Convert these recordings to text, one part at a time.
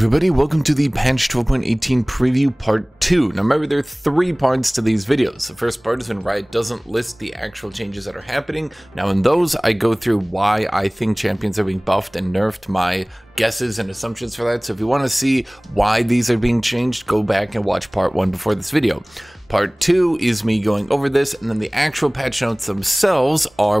everybody, welcome to the patch 12.18 preview part 2. Now remember there are three parts to these videos. The first part is when Riot doesn't list the actual changes that are happening. Now in those I go through why I think champions are being buffed and nerfed, my guesses and assumptions for that. So if you want to see why these are being changed, go back and watch part 1 before this video. Part 2 is me going over this, and then the actual patch notes themselves are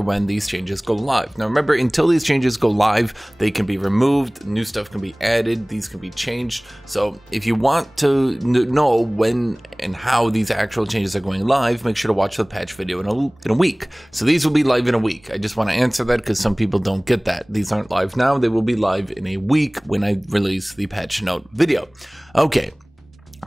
when these changes go live. Now remember, until these changes go live, they can be removed, new stuff can be added, these can be changed. So if you want to know when and how these actual changes are going live, make sure to watch the patch video in a, in a week. So these will be live in a week. I just want to answer that because some people don't get that. These aren't live now, they will be live in a week when I release the patch note video. Okay,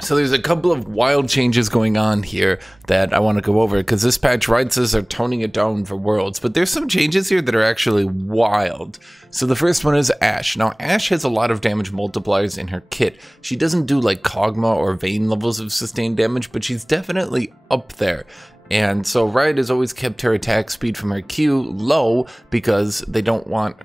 so there's a couple of wild changes going on here that I want to go over because this patch writes says they're toning it down for worlds, but there's some changes here that are actually wild. So the first one is Ashe. Now Ashe has a lot of damage multipliers in her kit. She doesn't do like Kog'Maw or Vayne levels of sustained damage, but she's definitely up there. And so Riot has always kept her attack speed from her Q low because they don't want,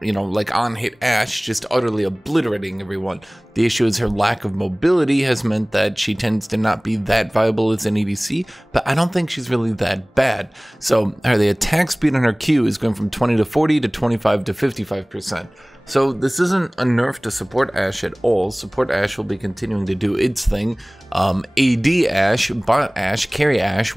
you know, like on hit Ashe just utterly obliterating everyone. The issue is her lack of mobility has meant that she tends to not be that viable as an ADC, but I don't think she's really that bad. So her the attack speed on her Q is going from 20 to 40 to 25 to 55%. So this isn't a nerf to support Ashe at all. Support Ashe will be continuing to do its thing. Um, AD Ashe, bot Ashe, carry Ashe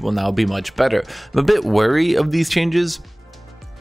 will now be much better. I'm a bit wary of these changes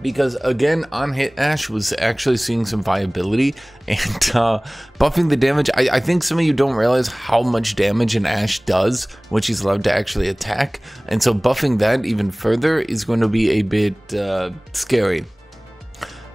because again on hit Ashe was actually seeing some viability and uh, buffing the damage I, I, think some of you don't realize how much damage an Ashe does when she's allowed to actually attack and so buffing that even further is going to be a bit uh, scary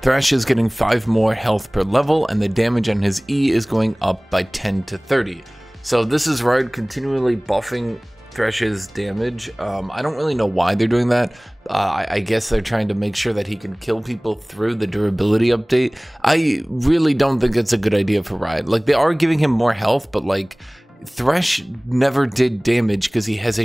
Thresh is getting 5 more health per level, and the damage on his E is going up by 10 to 30. So this is Riot continually buffing Thresh's damage. Um, I don't really know why they're doing that. Uh, I, I, guess they're trying to make sure that he can kill people through the durability update. I really don't think it's a good idea for Riot. Like, they are giving him more health, but like Thresh never did damage because he has a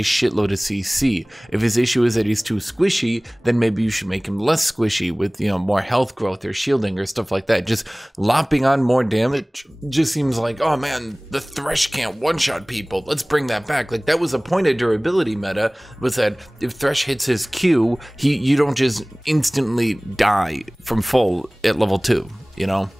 shitload of CC. If his issue is that he's too squishy, then maybe you should make him less squishy with, you know, more health growth or shielding or stuff like that. Just lopping on more damage just seems like, oh man, the Thresh can't one-shot people. Let's bring that back. Like that was a point of durability meta was that if Thresh hits his Q, he you don't just instantly die from full at level two, you know?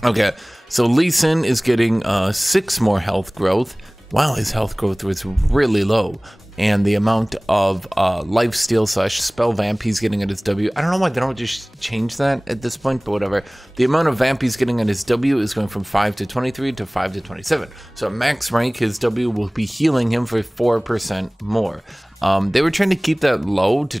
Okay. So Lee Sin is getting uh, six more health growth. Wow, his health growth was really low. And the amount of uh, life steal slash spell vamp he's getting at his W. I don't know why they don't just change that at this point, but whatever. The amount of vamp he's getting at his W is going from 5 to 23 to 5 to 27. So max rank, his W will be healing him for 4% more. Um, they were trying to keep that low to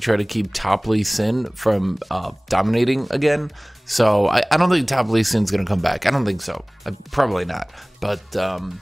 try to keep top Lee Sin from uh, dominating again. So I, I don't think top Lee Sin's going to come back. I don't think so. I, probably not. But um,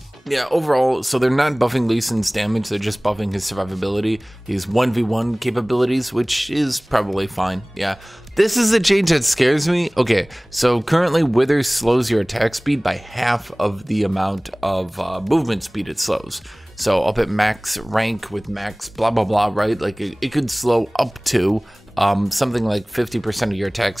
yeah, overall, so they're not buffing Lee Sin's damage. They're just buffing his survivability, his 1v1 capabilities, which is probably fine. Yeah. This is a change that scares me. Okay, so currently Wither slows your attack speed by half of the amount of uh, movement speed it slows. So up at max rank with max blah blah blah, right? Like it, it could slow up to um, something like 50% of your attack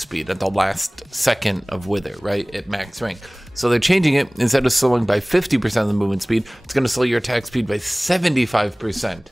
speed at the last second of Wither, right? At max rank. So they're changing it instead of slowing by 50% of the movement speed, it's going to slow your attack speed by 75%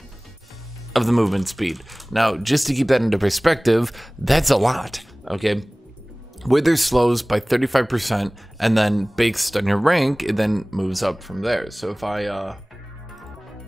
of the movement speed. Now, just to keep that into perspective, that's a lot, okay? Wither slows by 35%, and then based on your rank, it then moves up from there. So if I, uh,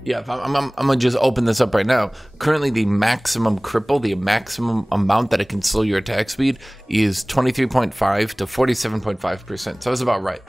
yeah, I'm, I'm, I'm, gonna just open this up right now. Currently, the maximum cripple, the maximum amount that it can slow your attack speed is 23.5 to 47.5%. So that's about right.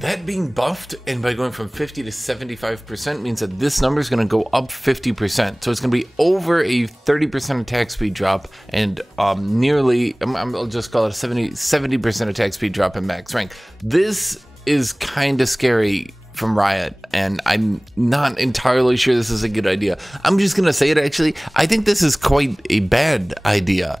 That being buffed and by going from 50 to 75% means that this number is going to go up 50%. So it's going to be over a 30% attack speed drop and um, nearly, I'll just call it a 70, 70% attack speed drop in max rank. This is kind of scary from Riot, and I'm not entirely sure this is a good idea. I'm just gonna say it actually. I think this is quite a bad idea.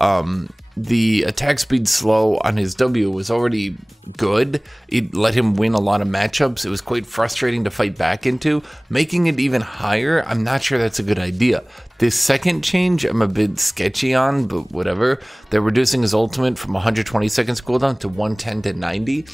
Um, the attack speed slow on his W was already good. It let him win a lot of matchups. It was quite frustrating to fight back into. Making it even higher, I'm not sure that's a good idea. This second change, I'm a bit sketchy on, but whatever. They're reducing his ultimate from 120 seconds cooldown to 110 to 90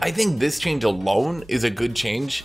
I think this change alone is a good change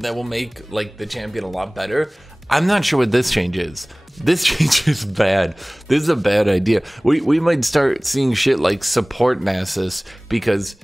that will make like the champion a lot better. I'm not sure what this change is. This change is bad. This is a bad idea. We we might start seeing shit like support Nasus because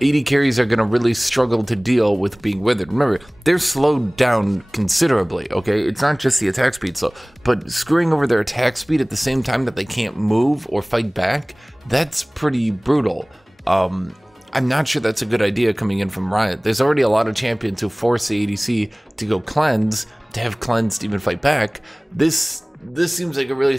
AD carries are going to really struggle to deal with being withered. Remember, they're slowed down considerably, okay? It's not just the attack speed slow, but screwing over their attack speed at the same time that they can't move or fight back, that's pretty brutal. Um, I'm not sure that's a good idea coming in from Riot. There's already a lot of champions who force the ADC to go cleanse, to have cleansed to even fight back. This this seems like a really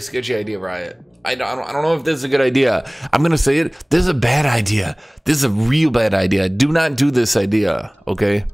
sketchy idea, Riot. I don't, I don't know if this is a good idea. I'm going to say it. This is a bad idea. This is a real bad idea. Do not do this idea, okay?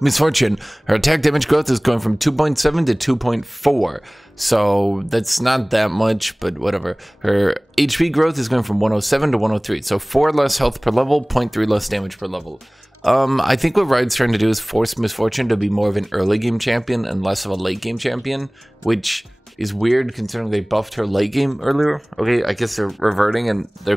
Miss Fortune, her attack damage growth is going from 2.7 to 2.4. So that's not that much, but whatever. Her HP growth is going from 107 to 103. So 4 less health per level, 0.3 less damage per level. Um, I think what Riot's trying to do is force Miss Fortune to be more of an early game champion and less of a late game champion, which is weird considering they buffed her late game earlier. Okay, I guess they're reverting and they're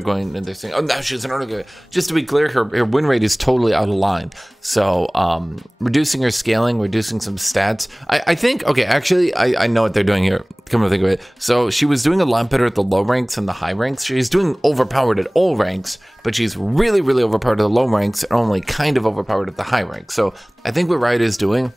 going and they're saying, oh, now she's an early game. Just to be clear, her, her win rate is totally out of line. So um, reducing her scaling, reducing some stats. I, I think, okay, actually, I, I know what they're doing here. Come to think of it. So she was doing a lot better at the low ranks and the high ranks. She's doing overpowered at all ranks, but she's really, really overpowered at the low ranks and only kind of overpowered at the high ranks. So I think what Riot is doing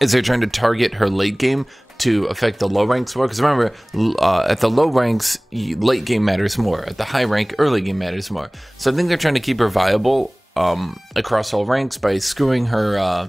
is they're trying to target her late game to affect the low ranks more. Because remember, uh, at the low ranks, late game matters more. At the high rank, early game matters more. So I think they're trying to keep her viable um, across all ranks by screwing her uh,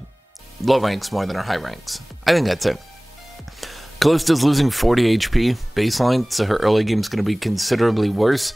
low ranks more than her high ranks. I think that's it. Kalista's losing 40 HP baseline, so her early game is going to be considerably worse.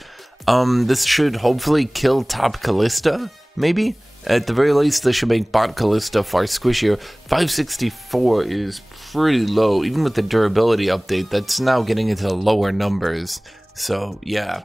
Um, this should hopefully kill top Kalista, maybe? At the very least, this should make bot Kalista far squishier. 564 is pretty low, even with the durability update, that's now getting into the lower numbers. So yeah,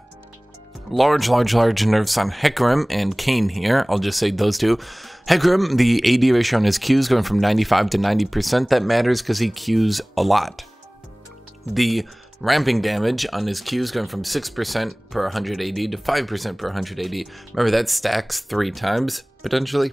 large, large, large nerfs on Hecarim and Kayn here. I'll just say those two. Hecarim, the AD ratio on his Qs going from 95 to 90%. That matters because he Qs a lot. The ramping damage on his Qs going from 6% per 100 AD to 5% per 100 AD. Remember, that stacks three times, potentially.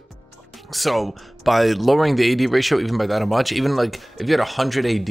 So by lowering the AD ratio even by that much, even like if you had 100 AD,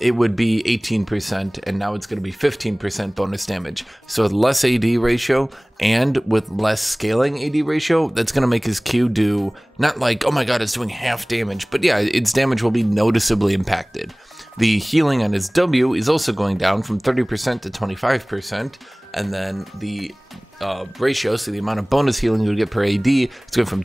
it would be 18% and now it's going to be 15% bonus damage. So with less AD ratio and with less scaling AD ratio, that's going to make his Q do not like, oh my god, it's doing half damage, but yeah, its damage will be noticeably impacted. The healing on his W is also going down from 30% to 25%, and then the uh, ratio, so the amount of bonus healing you would get per AD, it's going from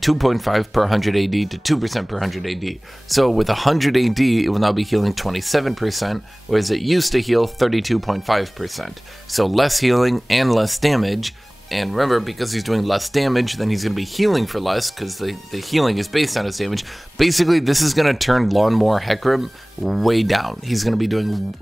2.5 per 100 AD to 2% per 100 AD. So with 100 AD, it will now be healing 27%, whereas it used to heal 32.5%. So less healing and less damage. And remember, because he's doing less damage, then he's going to be healing for less, because the, the healing is based on his damage. Basically, this is going to turn Lawnmower Hecarim way down. He's going to be doing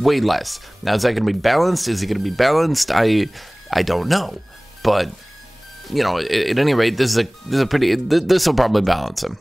way less. Now, is that going to be balanced? Is he going to be balanced? I I don't know, but you know, at, any rate, this is a this is a pretty this will probably balance him.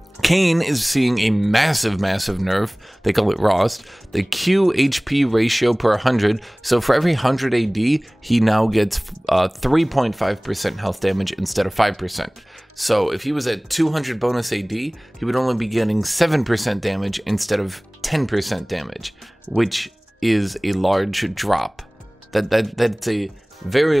Kayn is seeing a massive, massive nerf. They call it Rhaast. The Q HP ratio per 100. So for every 100 AD, he now gets 3.5% uh, health damage instead of 5%. So if he was at 200 bonus AD, he would only be getting 7% damage instead of 10% damage, which is a large drop. That that that's a very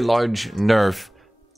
large nerf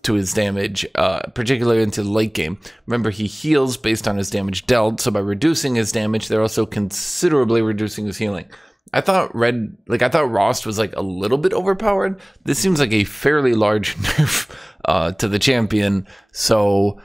to his damage, uh, particularly into the late game. Remember, he heals based on his damage dealt, so by reducing his damage, they're also considerably reducing his healing. I thought Red, like I thought Rhaast was like a little bit overpowered. This seems like a fairly large nerf uh, to the champion. So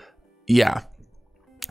yeah,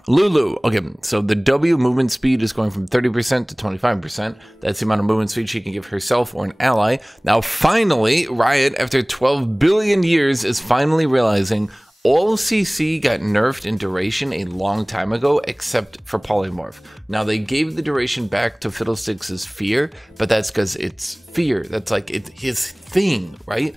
Lulu. Okay, so the W movement speed is going from 30% to 25%. That's the amount of movement speed she can give herself or an ally. Now, finally, Riot, after 12 billion years, is finally realizing all CC got nerfed in duration a long time ago, except for Polymorph. Now, they gave the duration back to Fiddlesticks' Fear, but that's because it's Fear. That's like it's his thing, right?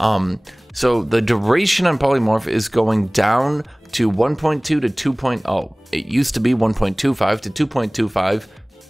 Um, so the duration on Polymorph is going down to 1.2 to 2.0. It used to be 1.25 to 2.25.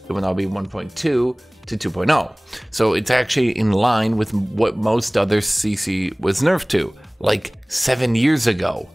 It will now be 1.2 to 2.0. So it's actually in line with what most other CC was nerfed to, like seven years ago.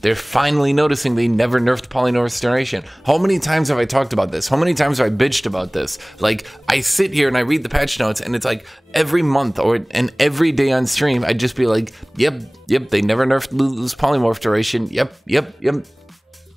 They're finally noticing they never nerfed Polymorph Restoration. How many times have I talked about this? How many times have I bitched about this? Like, I sit here and I read the patch notes, and it's like every month or and every day on stream, I'd just be like, yep, yep, they never nerfed Lulu's Polymorph Duration. Yep, yep, yep.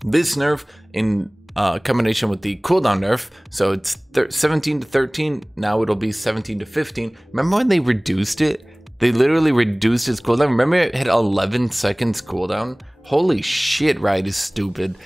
This nerf in uh, combination with the cooldown nerf, so it's 17 to 13, now it'll be 17 to 15. Remember when they reduced it? They literally reduced its cooldown. Remember it had 11 seconds cooldown? Holy shit, Riot is stupid.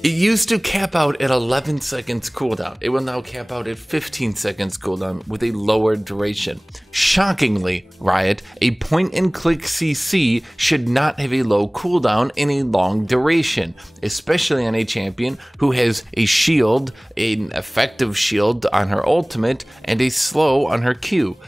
It used to cap out at 11 seconds cooldown. It will now cap out at 15 seconds cooldown with a lower duration. Shockingly, Riot, a point and click CC should not have a low cooldown and a long duration, especially on a champion who has a shield, an effective shield on her ultimate, and a slow on her Q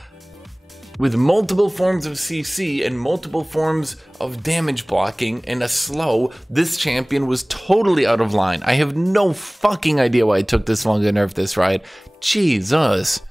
with multiple forms of CC and multiple forms of damage blocking and a slow, this champion was totally out of line. I have no fucking idea why it took this long to nerf this Riot. Jesus.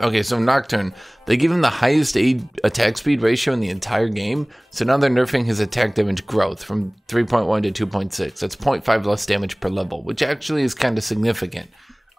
Okay, so Nocturne, they give him the highest attack speed ratio in the entire game, so now they're nerfing his attack damage growth from 3.1 to 2.6. That's 0.5 less damage per level, which actually is kind of significant.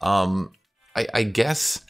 Um, I, I guess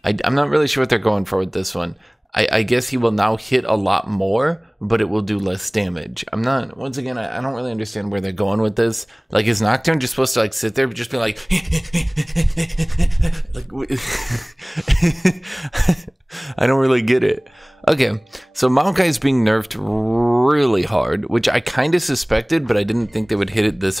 I, am not really sure what they're going for with this one. I, I, guess he will now hit a lot more, but it will do less damage. I'm not, once again, I, I, don't really understand where they're going with this. Like, is Nocturne just supposed to, like, sit there, just be like, like, I don't really get it. Okay, so Maokai is being nerfed really hard, which I kind of suspected, but I didn't think they would hit it this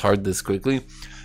hard this quickly.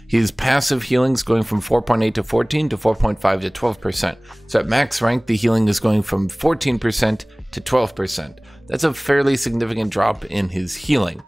His passive healing is going from 4.8 to 14 to 4.5 to 12%. So at max rank, the healing is going from 14% to 12%. That's a fairly significant drop in his healing.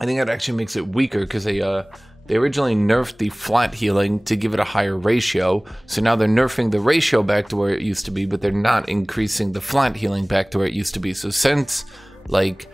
I think that actually makes it weaker because they uh, they originally nerfed the flat healing to give it a higher ratio. So now they're nerfing the ratio back to where it used to be, but they're not increasing the flat healing back to where it used to be. So since like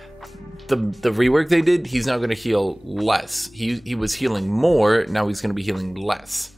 the the rework they did, he's now going to heal less. He he was healing more, now he's going to be healing less.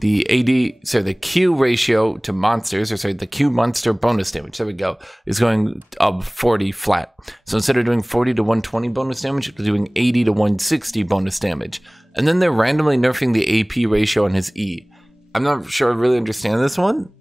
The AD, sorry, the Q ratio to monsters, or sorry, the Q monster bonus damage, there we go, is going up 40 flat. So instead of doing 40 to 120 bonus damage, it's doing 80 to 160 bonus damage. And then they're randomly nerfing the AP ratio on his E. I'm not sure I really understand this one.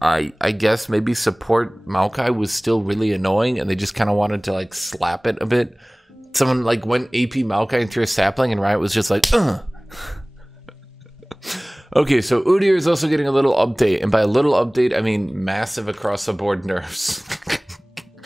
I I guess maybe support Maokai was still really annoying and they just kind of wanted to like slap it a bit. Someone like went AP Maokai into a sapling and Riot was just like, Ugh. okay, so Udyr is also getting a little update, and by a little update, I mean massive across the board nerfs.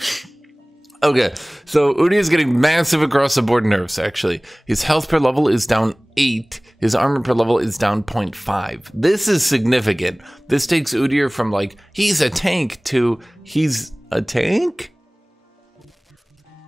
okay, so Udyr is getting massive across the board nerfs, actually. His health per level is down 8 his armor per level is down 0.5. This is significant. This takes Udyr from like, he's a tank to he's a tank?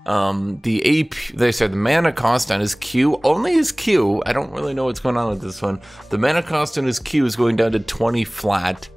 Um, the AP, they said the mana cost on his Q, only his Q, I don't really know what's going on with this one. The mana cost on his Q is going down to 20 flat.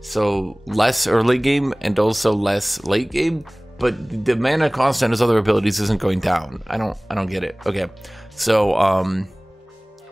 So less early game and also less late game, but the mana cost on his other abilities isn't going down. I don't, I don't get it. Okay. So, um,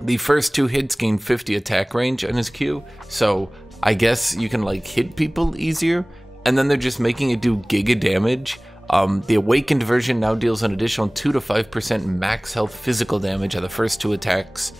the first two hits gain 50 attack range on his Q, so I guess you can like hit people easier, and then they're just making it do giga damage. Um, the awakened version now deals an additional 2 to 5% max health physical damage on the first two attacks.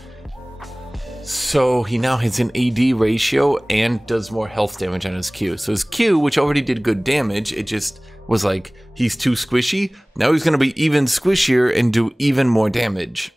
So he now has an AD ratio and does more health damage on his Q. So his Q, which already did good damage, it just was like, he's too squishy. Now he's going to be even squishier and do even more damage.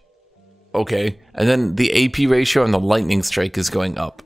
Okay. And then the AP ratio on the lightning strike is going up.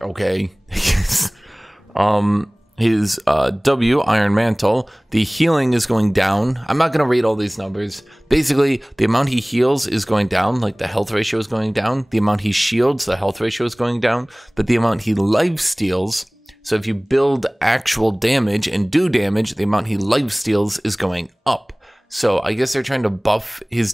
Okay. um his uh, W, Iron Mantle, the healing is going down. I'm not going to read all these numbers. Basically, the amount he heals is going down, like the health ratio is going down. The amount he shields, the health ratio is going down. But the amount he life steals, so if you build actual damage and do damage, the amount he life steals is going up. So I guess they're trying to buff his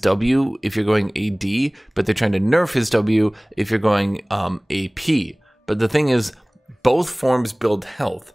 W if you're going AD, but they're trying to nerf his W if you're going um, AP. But the thing is, both forms build health.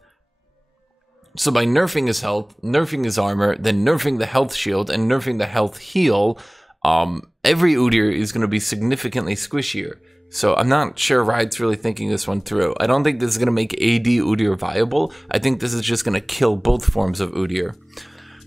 So by nerfing his health, nerfing his armor, then nerfing the health shield, and nerfing the health heal, um, every Udyr is going to be significantly squishier. So I'm not sure Riot's really thinking this one through. I don't think this is going to make AD Udyr viable. I think this is just going to kill both forms of Udyr.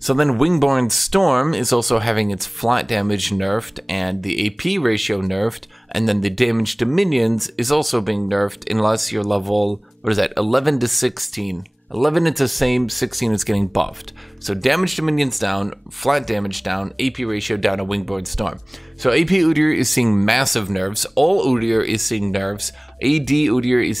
So then Wingborne Storm is also having its flat damage nerfed and the AP ratio nerfed, and then the damage to minions is also being nerfed unless you're level, what is that, 11 to 16. 11 it's the same, 16 is getting buffed. So damage to minions down, flat damage down, AP ratio down to Wingborne Storm. So AP Udyr is seeing massive nerfs, all Udyr is seeing nerfs, AD Udyr is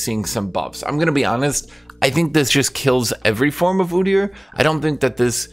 seeing some buffs. I'm gonna be honest, I think this just kills every form of Udyr. I don't think that this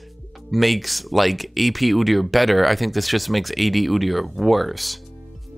makes like AP Udyr better. I think this just makes AD Udyr worse.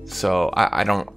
So I, I don't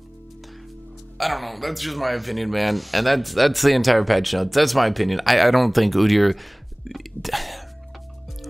I don't know. That's just my opinion, man. And that's that's the entire patch notes. That's my opinion. I, I don't think Udyr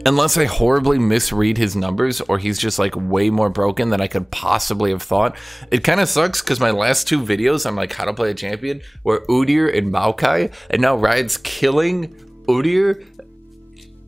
unless I horribly misread his numbers or he's just like way more broken than I could possibly have thought. It kind of sucks because my last two videos on like how to play a champion were Udyr and Maokai, and now Riot's killing Udyr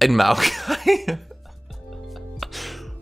and Maokai.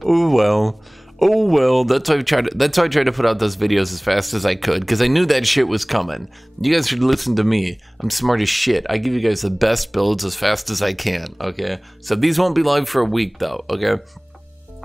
oh well. Oh well, that's why I tried. To, that's why I tried to put out those videos as fast as I could because I knew that shit was coming. You guys should listen to me. I'm smart as shit. I give you guys the best builds as fast as I can. Okay, so these won't be live for a week though. Okay.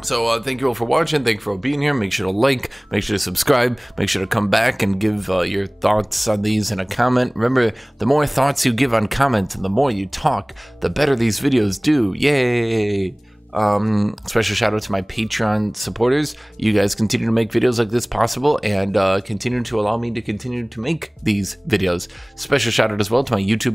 So uh, thank you all for watching. Thank you for all being here. Make sure to like, make sure to subscribe, make sure to come back and give uh, your thoughts on these in a comment. Remember, the more thoughts you give on comments and the more you talk, the better these videos do. Yay! Um, special shout out to my Patreon supporters. You guys continue to make videos like this possible and uh, continue to allow me to continue to make these videos. Special shout out as well to my YouTube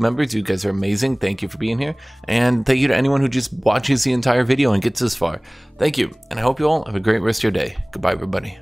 members. You guys are amazing. Thank you for being here. And thank you to anyone who just watches the entire video and gets this far. Thank you. And I hope you all have a great rest of your day. Goodbye, everybody.